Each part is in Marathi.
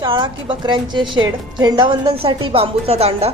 शाळा की बकऱ्यांचे शेड झेंडावंदनसाठी बांबूचा दांडा.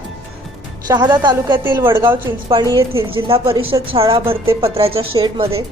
शहादा तालुक्यातील वडगाव चिंचपाणी येथील जिल्हा परिषद शाळा भरते पत्र्याच्या शेडमध्ये.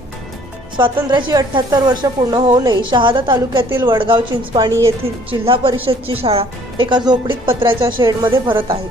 स्वातंत्र्याची अठ्ठ्याहत्तर वर्ष पूर्ण होऊनही शहादा तालुक्यातील वडगाव चिंचपाणी येथील जिल्हा परिषदची शाळा एका झोपडीत पत्राच्या शेडमध्ये भरत आहे.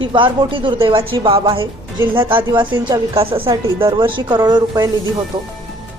ही फार मोठी दुर्दैवाची बाब आहे. जिल्ह्यात आदिवासींच्या विकासासाठी दरवर्षी करोडो रुपये निधी होतो.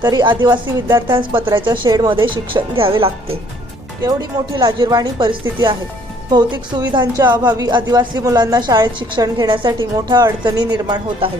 तरी आदिवासी विद्यार्थ्यांस पत्र्याच्या शेडमध्ये शिक्षण घ्यावे लागते. एवढी मोठी लाजीरवाणी परिस्थिती आहे. भौतिक सुविधांच्या अभावी आदिवासी मुलांना शाळेत शिक्षण घेण्यासाठी मोठ्या अडचणी निर्माण होत आहेत.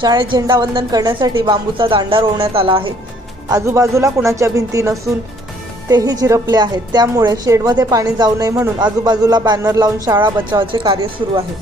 शाळेत झेंडावंदन करण्यासाठी बांबूचा दांडा रोवण्यात आला आहे. आजूबाजूला कुणाच्या भिंती नसून तेही झिरपले आहेत. त्यामुळे शेडमध्ये पाणी जाऊ नये म्हणून आजूबाजूला बॅनर लावून शाळा बचावाचे कार्य सुरू आहे.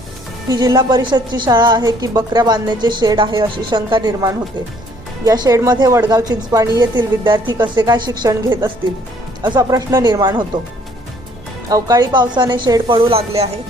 ही जिल्हा परिषदची शाळा आहे की बकऱ्या बांधण्याचे शेड आहे अशी शंका निर्माण होते. या शेडमध्ये वडगाव चिंचपाणी येथील विद्यार्थी कसे काय शिक्षण घेत असतील? असा प्रश्न निर्माण होतो. अवकाळी पावसाने शेड पडू लागले आहे.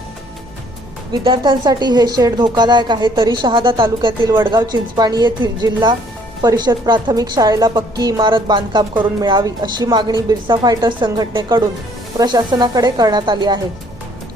विद्यार्थ्यांसाठी हे शेड धोकादायक आहे तरी शहादा तालुक्यातील वडगाव चिंचपाणी येथील जिल्हा परिषद प्राथमिक शाळेला पक्की इमारत बांधकाम करून मिळावी अशी मागणी बिरसा फायटर्स संघटनेकडून प्रशासनाकडे करण्यात आली आहे.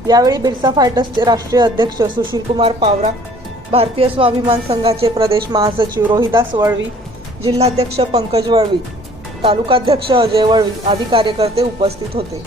यावेळी बिरसा फायटर्सचे राष्ट्रीय अध्यक्ष सुशीलकुमार पावरा भारतीय स्वाभिमान संघाचे प्रदेश महासचिव रोहिदास वळवी जिल्हाध्यक्ष पंकज वळवी तालुकाध्यक्ष अजय वळवी आदी कार्यकर्ते उपस्थित होते.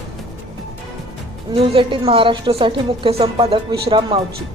न्यूज एटीन महाराष्ट्रासाठी मुख्य संपादक विश्राम मावची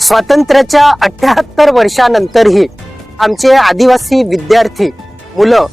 स्वातंत्र्याच्या अठ्याहत्तर वर्षानंतरही आमचे आदिवासी विद्यार्थी मुलं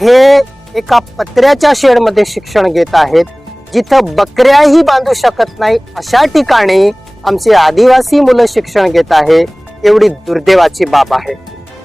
हे एका पत्र्याच्या शेडमध्ये शिक्षण घेत आहेत जिथं बकऱ्याही बांधू शकत नाही अशा ठिकाणी आमचे आदिवासी मुलं शिक्षण घेत आहे एवढी दुर्दैवाची बाब आहे.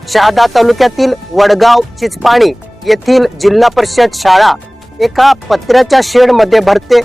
शहादा तालुक्यातील वडगाव चिचपाणी येथील जिल्हा परिषद शाळा एका पत्र्याच्या शेडमध्ये भरते.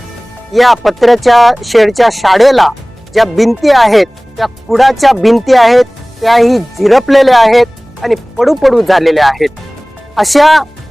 या पत्र्याच्या शेडच्या शाळेला ज्या भिंती आहेत त्या कुडाच्या भिंती आहेत त्याही झिरपलेल्या आहेत आणि पडू पडू झालेल्या आहेत. अशा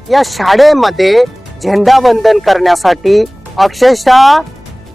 या शाळेमध्ये झेंडावंदन करण्यासाठी अक्षरशः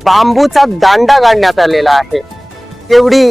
बांबूचा दांडा गाडण्यात आलेला आहे. तेवढी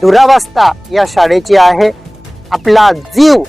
दुरावस्था या शाळेची आहे. आपला जीव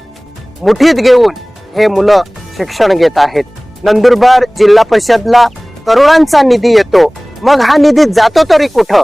मुठीत घेऊन हे मुलं शिक्षण घेत आहेत. नंदुरबार जिल्हा परिषदला करोडांचा निधी येतो. मग हा निधी जातो तरी कुठं?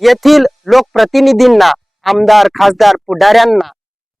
येथील लोकप्रतिनिधींना आमदार खासदार पुढाऱ्यांना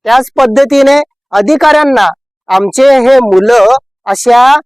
त्याच पद्धतीने अधिकाऱ्यांना आमचे हे मुलं अशा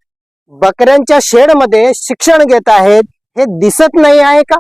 बकऱ्यांच्या शेडमध्ये शिक्षण घेत आहेत हे दिसत नाही आहे का?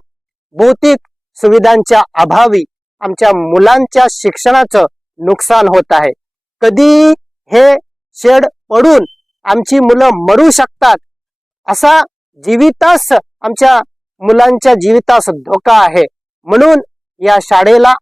भौतिक सुविधांच्या अभावी आमच्या मुलांच्या शिक्षणाचं नुकसान होत आहे. कधी हे शेड पडून आमची मुलं मरू शकतात. असा जीवितास आमच्या मुलांच्या जीवितास धोका आहे. म्हणून या शाळेला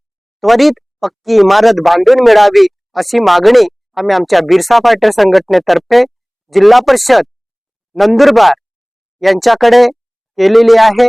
त्वरित पक्की इमारत बांधून मिळावी अशी मागणी आम्ही आमच्या बिरसा फायटर संघटनेतर्फे जिल्हा परिषद नंदुरबार यांच्याकडे केलेली आहे.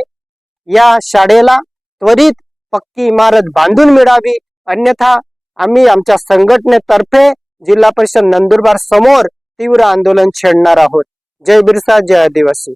या शाळेला त्वरित पक्की इमारत बांधून मिळावी. अन्यथा आम्ही आमच्या संघटनेतर्फे जिल्हा परिषद नंदुरबार समोर तीव्र आंदोलन छेडणार आहोत. जय बिरसा जय आदिवासी.